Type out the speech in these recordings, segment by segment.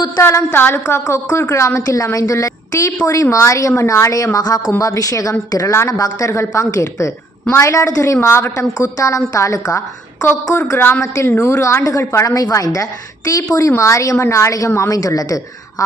குத்தாலம் தாலுகா கொக்கூர் கிராமத்தில் அமைந்துள்ள தீப்பொறி மாரியம்மன் ஆலய மகா கும்பாபிஷேகம் திரளான பக்தர்கள் பங்கேற்பு. மயிலாடுதுறை மாவட்டம் குத்தாலம் தாலுகா கொக்கூர் கிராமத்தில் நூறு ஆண்டுகள் பழமை வாய்ந்த தீப்பொறி மாரியம்மன் ஆலயம் அமைந்துள்ளது.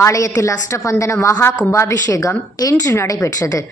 ஆலயத்தில் அஷ்டபந்தன மகா கும்பாபிஷேகம் இன்று நடைபெற்றது.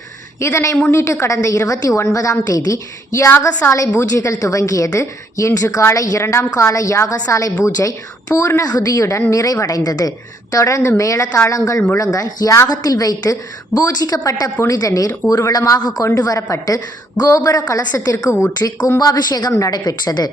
இதனை முன்னிட்டு கடந்த இருபத்தி ஒன்பதாம் தேதி யாகசாலை பூஜைகள் துவங்கியது. இன்று காலை இரண்டாம் கால யாகசாலை பூஜை பூர்ணஹுதியுடன் நிறைவடைந்தது. தொடர்ந்து மேளதாளங்கள் முழங்க யாகத்தில் வைத்து பூஜிக்கப்பட்ட புனித நீர் ஊர்வலமாக கொண்டு வரப்பட்டு கோபுர கலசத்திற்கு ஊற்றி கும்பாபிஷேகம் நடைபெற்றது.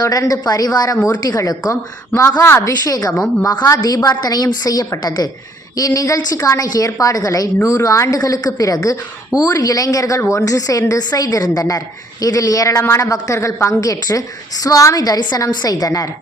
தொடர்ந்து பரிவார மூர்த்திகளுக்கும் மகா அபிஷேகமும் மகா தீபார்த்தனையும் செய்யப்பட்டது. இந்நிகழ்ச்சிக்கான ஏற்பாடுகளை நூறு ஆண்டுகளுக்கு பிறகு ஊர் இளைஞர்கள் ஒன்று சேர்ந்து செய்திருந்தனர். இதில் ஏராளமான பக்தர்கள் பங்கேற்று சுவாமி தரிசனம் செய்தனர்.